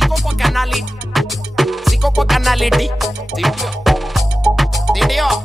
Siko kwa kanali. Siko kwa kanali D. Ndio. Ndio.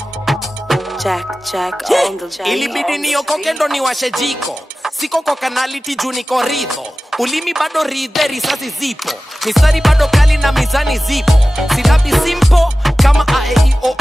Check, Jack, on the Jack. ilibidi niokoke ndo niwashe jiko siko kwa kanaliti juu niko ridho ulimi bado ridhe risasi zipo mistari bado kali na mizani zipo silabi simpo kama aeiou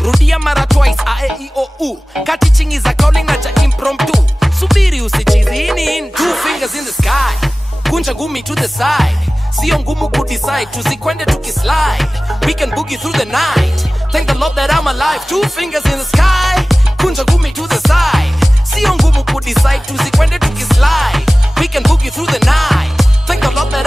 rudia mara twice aeiou kati chingi za calling na cha impromptu subiri usichizi in two fingers in the sky kunja ngumi to the side. Sio ngumu kudecide tuzikwende tukislide we can boogie through the night. Thank the lord that i'm alive. Two fingers in the sky. Kunja ngumi to the side. Sio ngumu kudecide tuzikwende tukislide we can boogie through the night. Thank the lord that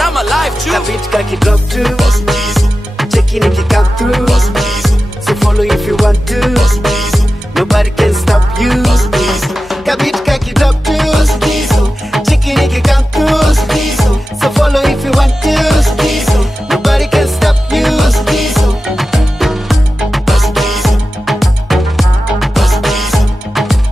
i'm alive too. Kabit kaki drop to Checking if you come through So follow if you want to. Nobody can stop you. Kabit kaki drop to